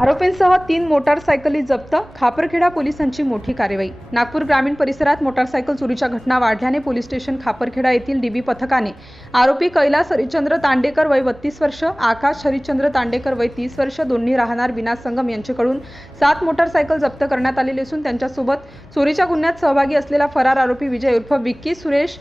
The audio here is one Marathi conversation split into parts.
आरोपींसह तीन मोटारसायकली जप्त. खापरखेडा पोलिसांची मोठी कारवाई. नागपूर ग्रामीण परिसरात मोटारसायकल चोरीच्या घटना वाढल्याने पोलीस स्टेशन खापरखेडा येथील डीबी पथकाने आरोपी कैलास हरिश्चंद्र तांडेकर वय बत्तीस वर्ष आकाश हरिश्चंद्र तांडेकर वय तीस वर्ष दोन्ही राहणार विनाश संगम यांच्याकडून सात मोटारसायकल जप्त करण्यात आलेली असून त्यांच्यासोबत चोरीच्या गुन्ह्यात सहभागी असलेला फरार आरोपी विजय उर्फ विक्की सुरेश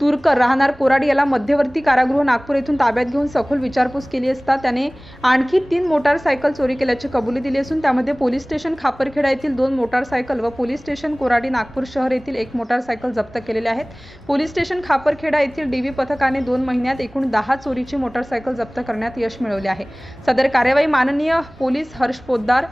तुरकर राहणार कोराडी याला मध्यवर्ती कारागृह नागपूर येथून ताब्यात घेऊन सखोल विचारपूस केली असता त्याने आणखी तीन मोटारसायकल चोरी केल्याची कबुली दिली असून त्यामध्ये पोलीस स्टेशन खापरखेडा येथील दोन मोटारसायकल व पोलीस स्टेशन कोराडी नागपूर शहर येथील एक मोटारसायकल जप्त केलेले आहेत. पोलीस स्टेशन खापरखेडा येथील डीव्ही पथकाने दोन महिन्यात एकूण दहा चोरीची मोटारसायकल जप्त करण्यात यश मिळवले आहे. सदर कार्यवाही माननीय पोलीस हर्ष पोद्दार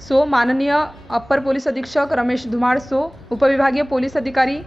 सो माननीय अप्पर पोलीस अधीक्षक रमेश धुमाळ सो उपविभागीय पोलीस अधिकारी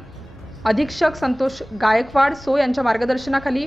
अधीक्षक संतोष गायकवाड सो यांच्या मार्गदर्शनाखाली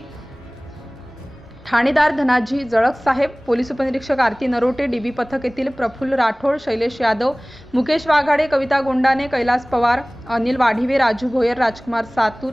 ठाणेदार धनाजी जळक साहेब पोलीस उपनिरीक्षक आरती नरोटे डीबी पथक येथील प्रफुल्ल राठोड शैलेश यादव मुकेश वाघाडे कविता गोंडाने कैलास पवार अनिल वाढिवे राजू भोयर राजकुमार सातूर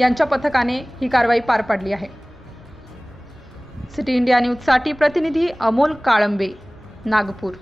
यांच्या पथकाने ही कारवाई पार पाडली आहे. सिटी इंडिया न्यूजसाठी प्रतिनिधी अमोल काळंबे नागपूर.